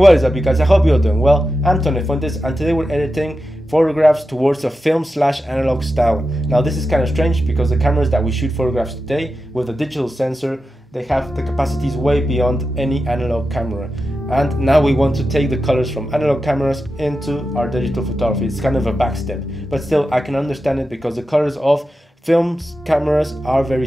What is up guys, I hope you're doing well. I'm Tone Fuentes and today we're editing photographs towards a film slash analog style. Now this is kind of strange because the cameras that we shoot photographs today with a digital sensor, they have the capacities way beyond any analog camera. And now we want to take the colors from analog cameras into our digital photography. It's kind of a backstep, but still I can understand it because the colors of films cameras are very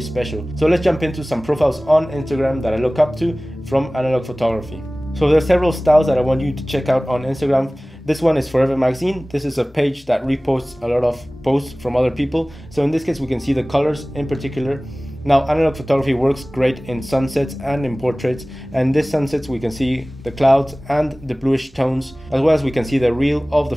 special. So let's jump into some profiles on Instagram that I look up to from analog photography. So there are several styles that I want you to check out on Instagram. This one is Forever Magazine. This is a page that reposts a lot of posts from other people. So in this case, we can see the colors in particular. Now, analog photography works great in sunsets and in portraits. And in this sunsets, we can see the clouds and the bluish tones, as well as we can see the reel of the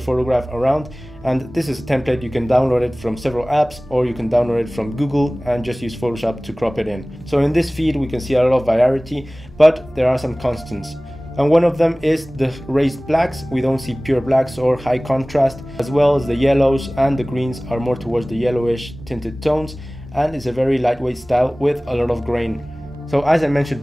photograph around. And this is a template, you can download it from several apps or you can download it from Google and just use Photoshop to crop it in. So in this feed, we can see a lot of variety, but there are some constants and one of them is the raised blacks. We don't see pure blacks or high contrast, as well as the yellows and the greens are more towards the yellowish tinted tones, and it's a very lightweight style with a lot of grain. So as I mentioned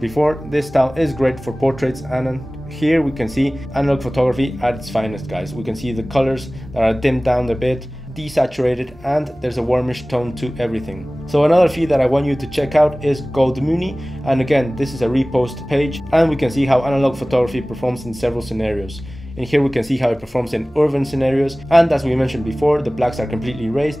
before, this style is great for portraits and here we can see analog photography at its finest guys. We can see the colors that are dimmed down a bit desaturated and there's a warmish tone to everything. So another feed that I want you to check out is Gold Mooney and again this is a repost page and we can see how analog photography performs in several scenarios. And here we can see how it performs in urban scenarios and as we mentioned before the blacks are completely raised,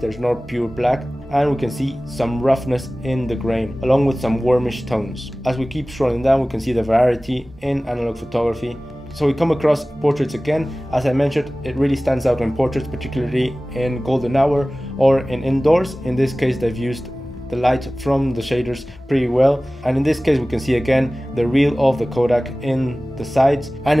there's no pure black and we can see some roughness in the grain along with some warmish tones. As we keep scrolling down we can see the variety in analog photography so we come across portraits again. As I mentioned, it really stands out in portraits, particularly in golden hour or in indoors. In this case, they've used the light from the shaders pretty well and in this case we can see again the reel of the Kodak in the sides and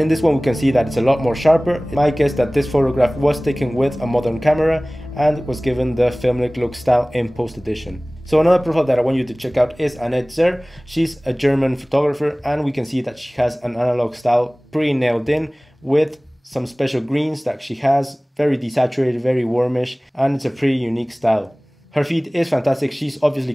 in this one we can see that it's a lot more sharper. My guess that this photograph was taken with a modern camera and was given the filmic look style in post edition. So another profile that I want you to check out is Annette Zer. She's a German photographer and we can see that she has an analog style pretty nailed in with some special greens that she has, very desaturated, very warmish, and it's a pretty unique style. Her feed is fantastic. She's obviously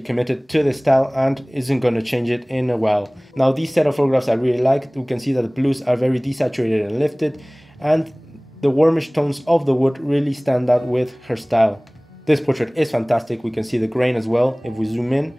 committed to the style and isn't going to change it in a while. Now these set of photographs I really like. We can see that the blues are very desaturated and lifted and the warmish tones of the wood really stand out with her style. This portrait is fantastic. We can see the grain as well if we zoom in.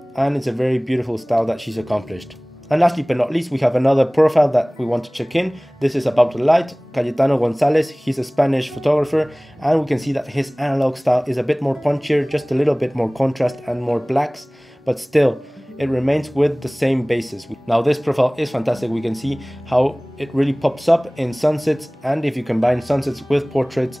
And it's a very beautiful style that she's accomplished. And lastly but not least, we have another profile that we want to check in. This is about the light, Cayetano Gonzalez. He's a Spanish photographer and we can see that his analog style is a bit more punchier, just a little bit more contrast and more blacks, but still it remains with the same basis. Now this profile is fantastic. We can see how it really pops up in sunsets and if you combine sunsets with portraits,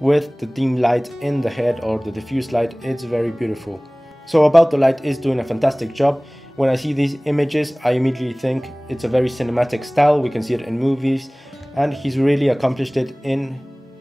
with the dim light in the head or the diffuse light it's very beautiful. So about the light is doing a fantastic job. When i see these images i immediately think it's a very cinematic style. We can see it in movies and he's really accomplished it in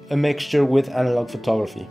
a mixture with analog photography.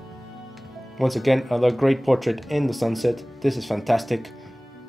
Once again another great portrait in the sunset. This is fantastic.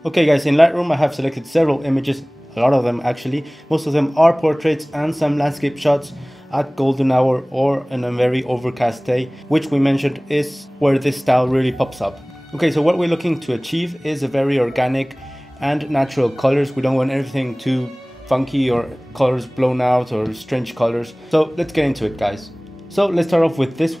Okay guys in lightroom i have selected several images a lot of them actually. Most of them are portraits and some landscape shots at golden hour or in a very overcast day, which we mentioned is where this style really pops up. Okay, so what we're looking to achieve is a very organic and natural colors. We don't want everything too funky or colors blown out or strange colors. So let's get into it guys. So let's start off with this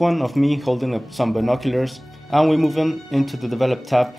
one of me holding up some binoculars and we move on into the develop tab.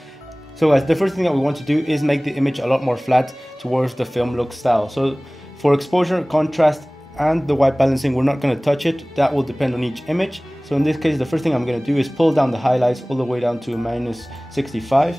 So as the first thing that we want to do is make the image a lot more flat towards the film look style. So for exposure, contrast and the white balancing we're not going to touch it. That will depend on each image. So in this case the first thing I'm going to do is pull down the highlights all the way down to a minus 65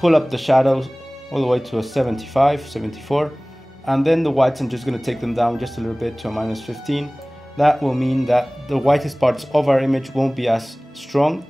pull up the shadows all the way to a 75 74 and then the whites I'm just going to take them down just a little bit to a minus 15 that will mean that the whitest parts of our image won't be as strong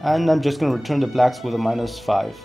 and I'm just going to return the blacks with a minus 5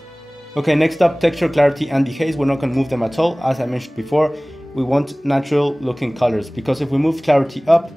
okay next up texture clarity and dehaze. We're not going to move them at all. As I mentioned before we want natural looking colors. Because if we move clarity up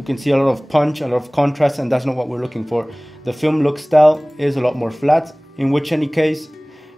we can see a lot of punch a lot of contrast and that's not what we're looking for. The film look style is a lot more flat in which any case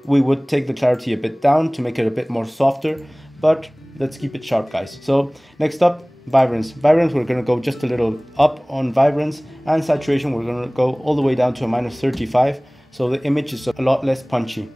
we would take the clarity a bit down to make it a bit more softer. But let's keep it sharp guys. So next up vibrance. Vibrance we're going to go just a little up on vibrance and saturation we're going to go all the way down to a minus 35 so the image is a lot less punchy.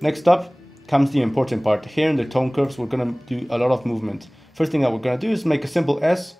Next up comes the important part. Here in the tone curves, we're gonna do a lot of movement. First thing that we're gonna do is make a simple S,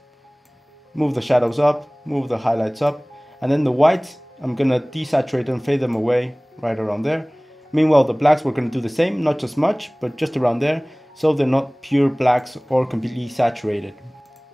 move the shadows up, move the highlights up, and then the whites, I'm gonna desaturate them, fade them away right around there. Meanwhile, the blacks we're gonna do the same, not just much, but just around there, so they're not pure blacks or completely saturated.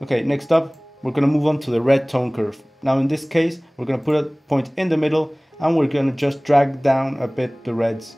Okay, next up, we're gonna move on to the red tone curve. Now in this case, we're gonna put a point in the middle and we're gonna just drag down a bit the reds.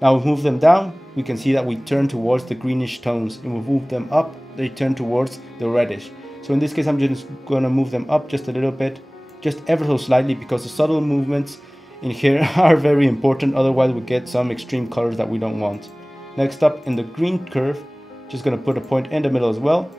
Now we move them down, we can see that we turn towards the greenish tones and we move them up, they turn towards the reddish. So in this case, I'm just gonna move them up just a little bit, just ever so slightly because the subtle movements in here are very important, otherwise we get some extreme colors that we don't want. Next up in the green curve, just gonna put a point in the middle as well.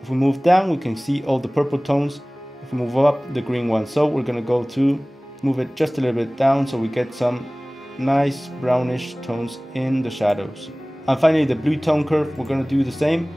If we move down, we can see all the purple tones. If we move up, the green one. So we're gonna go to move it just a little bit down so we get some nice brownish tones in the shadows. And finally the blue tone curve, we're gonna do the same.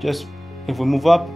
Just if we move up,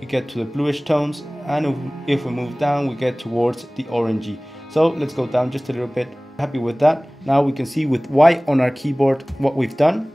we get to the bluish tones and if we move down, we get towards the orangey. So let's go down just a little bit. Happy with that. Now we can see with white on our keyboard what we've done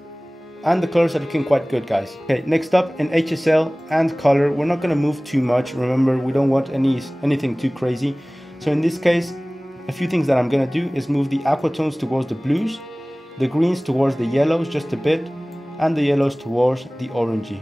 and the colors are looking quite good guys. Okay, next up in HSL and color, we're not gonna move too much. Remember, we don't want any anything too crazy. So in this case, a few things that I'm gonna do is move the aqua tones towards the blues, the greens towards the yellows just a bit, and the yellows towards the orangey.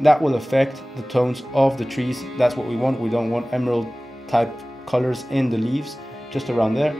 That will affect the tones of the trees. That's what we want. We don't want emerald type colors in the leaves, just around there.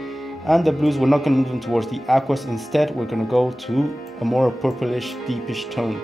And the blues, we're not gonna move them towards the aquas. Instead, we're gonna go to a more purplish, deepish tone.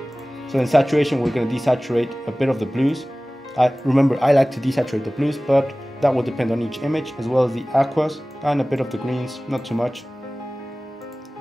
So in saturation, we're gonna desaturate a bit of the blues. I remember I like to desaturate the blues, but that will depend on each image, as well as the aquas and a bit of the greens, not too much.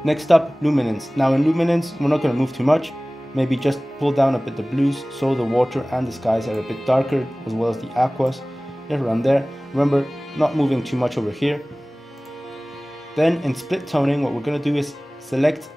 Next up, luminance. Now in luminance, we're not going to move too much. Maybe just pull down a bit the blues so the water and the skies are a bit darker, as well as the aquas, just around there. Remember, not moving too much over here. Then in split toning, what we're going to do is select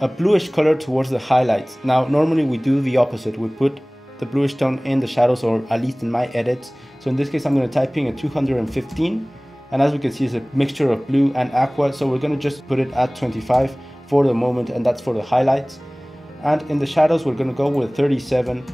a bluish color towards the highlights. Now, normally we do the opposite. We put the bluish tone in the shadows or at least in my edits. So in this case I'm going to type in a 215 and as we can see it's a mixture of blue and aqua so we're going to just put it at 25 for the moment and that's for the highlights. And in the shadows we're going to go with 37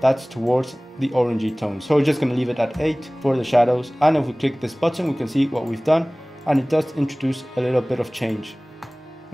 that's towards the orangey tone. So we're just going to leave it at 8 for the shadows and if we click this button we can see what we've done and it does introduce a little bit of change.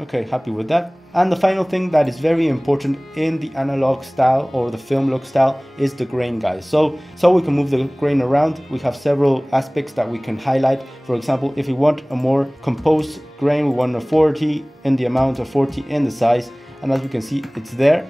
Okay, happy with that. And the final thing that is very important in the analog style or the film look style is the grain guys. So, so we can move the grain around. We have several aspects that we can highlight. For example, if we want a more composed grain, we want a 40 in the amount of 40 in the size. And as we can see, it's there,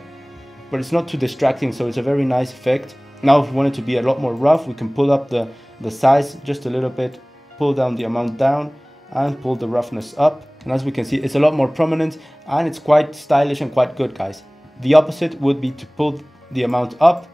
but it's not too distracting. So it's a very nice effect. Now, if we want it to be a lot more rough, we can pull up the, the size just a little bit, pull down the amount down and pull the roughness up and as we can see it's a lot more prominent and it's quite stylish and quite good guys. The opposite would be to pull the amount up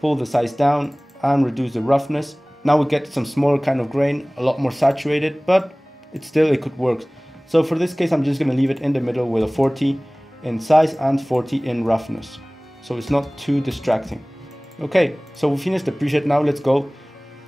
pull the size down and reduce the roughness. Now we get some smaller kind of grain a lot more saturated but it still it could work. So for this case i'm just going to leave it in the middle with a 40 in size and 40 in roughness. So it's not too distracting. Okay so we finished the preset. Now let's go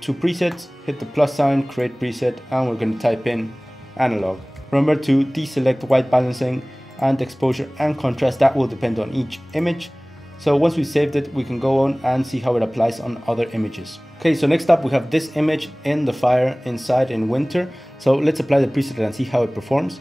to presets hit the plus sign create preset and we're going to type in analog Remember to deselect white balancing and exposure and contrast that will depend on each image. So once we saved it, we can go on and see how it applies on other images. Okay, so next up we have this image in the fire inside in winter. So let's apply the preset and see how it performs.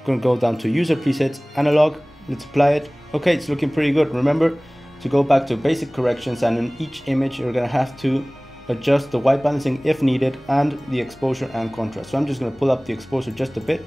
I'm gonna go down to user presets, analog, let's apply it. Okay, it's looking pretty good. Remember to go back to basic corrections and in each image you're gonna have to adjust the white balancing if needed and the exposure and contrast. So I'm just going to pull up the exposure just a bit.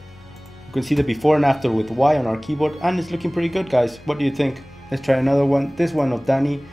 You can see the before and after with Y on our keyboard and it's looking pretty good guys. What do you think? Let's try another one. This one of Danny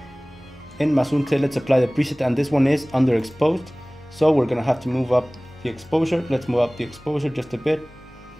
in Mazunte. Let's apply the preset and this one is underexposed. So we're going to have to move up the exposure. Let's move up the exposure just a bit.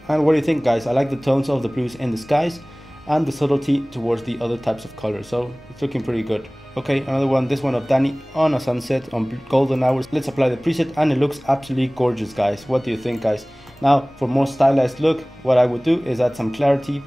And what do you think guys? I like the tones of the blues in the skies and the subtlety towards the other types of colors. So it's looking pretty good. Okay, another one, this one of Danny on a sunset on golden hours. Let's apply the preset and it looks absolutely gorgeous guys. What do you think guys? Now for more stylized look, what I would do is add some clarity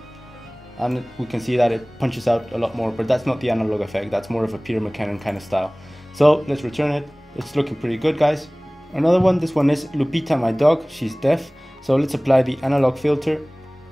and we can see that it punches out a lot more, but that's not the analog effect. That's more of a Peter McKinnon kind of style. So let's return it. It's looking pretty good guys. Another one, this one is Lupita, my dog. She's deaf. So let's apply the analog filter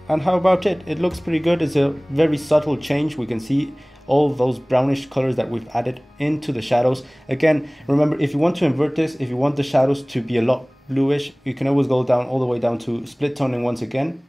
and how about it? It looks pretty good. It's a very subtle change. We can see all those brownish colors that we've added into the shadows. Again, remember, if you want to invert this, if you want the shadows to be a lot bluish, you can always go down all the way down to split toning once again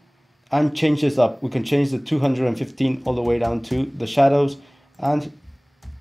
and change this up. We can change the 215 all the way down to the shadows and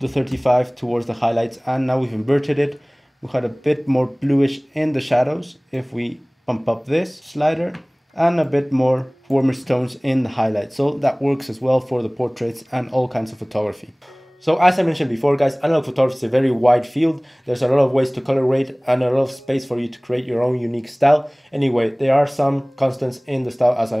the 35 towards the highlights. And now we've inverted it. We had a bit more bluish in the shadows if we bump up this slider and a bit more warmer tones in the highlights. So that works as well for the portraits and all kinds of photography. So as I mentioned before guys, analog photography is a very wide field. There's a lot of ways to color grade and a lot of space for you to create your own unique style. Anyway, there are some constants in the style as I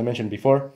mentioned before.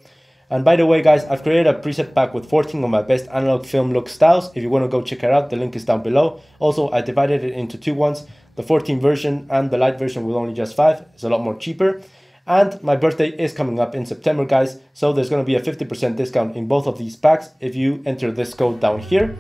And by the way guys, I've created a preset pack with 14 of my best analog film look styles. If you want to go check it out, the link is down below. Also, I divided it into two ones. The 14 version and the light version with only just 5. It's a lot more cheaper. And my birthday is coming up in September, guys. So there's going to be a 50% discount in both of these packs if you enter this code down here.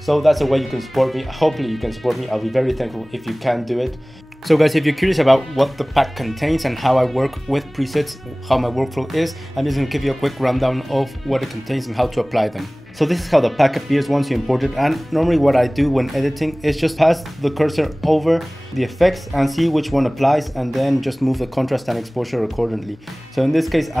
So that's a way you can support me. Hopefully you can support me. I'll be very thankful if you can do it. So guys, if you're curious about what the pack contains and how I work with presets, how my workflow is, I'm just gonna give you a quick rundown of what it contains and how to apply them. So this is how the pack appears once you import it and normally what I do when editing is just pass the cursor over the effects and see which one applies and then just move the contrast and exposure accordingly. So in this case I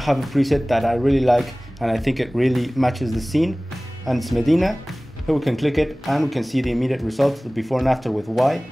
have a preset that I really like and I think it really matches the scene and it's Medina here we can click it and we can see the immediate results, the before and after with Y.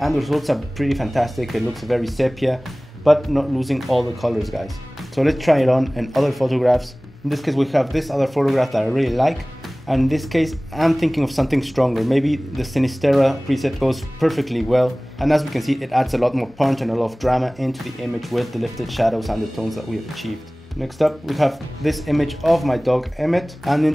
And the results are pretty fantastic. It looks very sepia, but not losing all the colors, guys. So let's try it on in other photographs. In this case, we have this other photograph that I really like. And in this case, I'm thinking of something stronger. Maybe the Sinistera preset goes perfectly well. And as we can see, it adds a lot more punch and a lot of drama into the image with the lifted shadows and the tones that we have achieved. Next up, we have this image of my dog Emmett. And in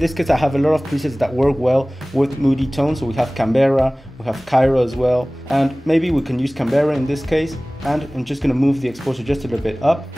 this case, I have a lot of presets that work well with moody tones. So we have Canberra, we have Cairo as well. And maybe we can use Canberra in this case. And I'm just gonna move the exposure just a little bit up.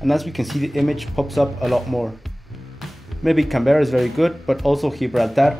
And as we can see, the image pops up a lot more. Maybe Canberra is very good, but also Gibraltar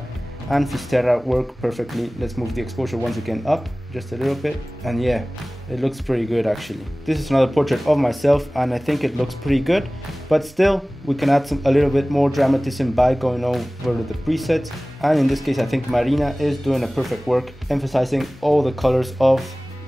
and Fisterra work perfectly. Let's move the exposure once again up just a little bit. And yeah, it looks pretty good actually. This is another portrait of myself and I think it looks pretty good. But still, we can add some a little bit more dramatism by going over the presets. And in this case, I think Marina is doing a perfect work, emphasizing all the colors of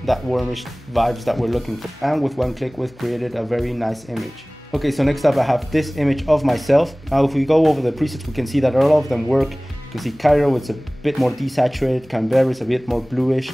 that warmish vibes that we're looking for. And with one click, we've created a very nice image. Okay, so next up I have this image of myself. Now if we go over the presets, we can see that all of them work. You can see Cairo, it's a bit more desaturated, Canberra is a bit more bluish,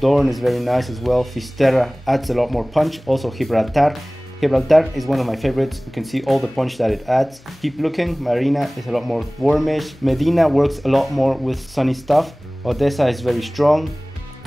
Dorn is very nice as well, Fisterra adds a lot more punch, also Gibraltar. Gibraltar is one of my favorites, you can see all the punch that it adds. Keep looking, Marina is a lot more warmish, Medina works a lot more with sunny stuff, Odessa is very strong,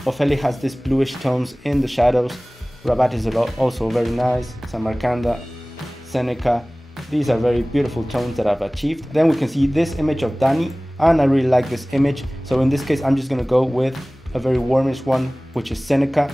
Ofeli has these bluish tones in the shadows, Rabat is also very nice, Samarcanda Seneca. These are very beautiful tones that I've achieved. Then we can see this image of Danny and I really like this image. So in this case, I'm just gonna go with a very warmish one, which is Seneca.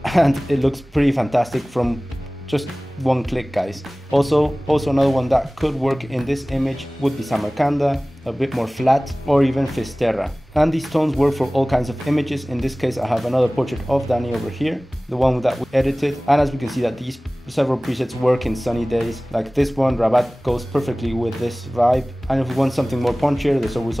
And it looks pretty fantastic from just one click guys. Also, also another one that could work in this image would be Samarcanda, a bit more flat, or even Fisterra. And these tones work for all kinds of images. In this case, I have another portrait of Danny over here, the one that we edited. And as we can see that these several presets work in sunny days. Like this one, Rabat goes perfectly with this vibe. And if we want something more punchier, there's always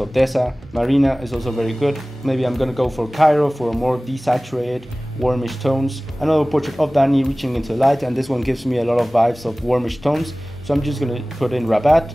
Odessa. Marina is also very good. Maybe I'm gonna go for Cairo for more desaturated, warmish tones. Another portrait of Danny reaching into light, and this one gives me a lot of vibes of warmish tones. So I'm just gonna put in Rabat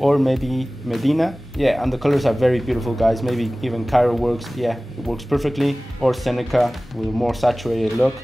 or maybe Medina. Yeah, and the colors are very beautiful, guys. Maybe even Cairo works. Yeah, it works perfectly. Or Seneca with a more saturated look.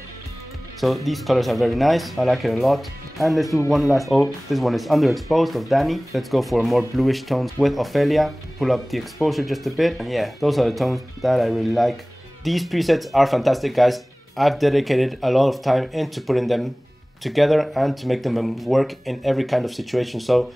So these colors are very nice. I like it a lot. And let's do one last, oh, this one is underexposed of Danny. Let's go for more bluish tones with Ophelia. Pull up the exposure just a bit. And yeah, those are the tones that I really like. These presets are fantastic, guys. I've dedicated a lot of time into putting them together and to make them work in every kind of situation. So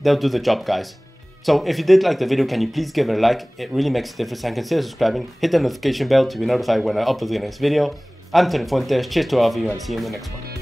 they'll do the job, guys. So if you did like the video, can you please give it a like? It really makes a difference and consider subscribing. Hit the notification bell to be notified when I upload the next video. I'm Tone Fuentes. Cheers to all of you and see you in the next one.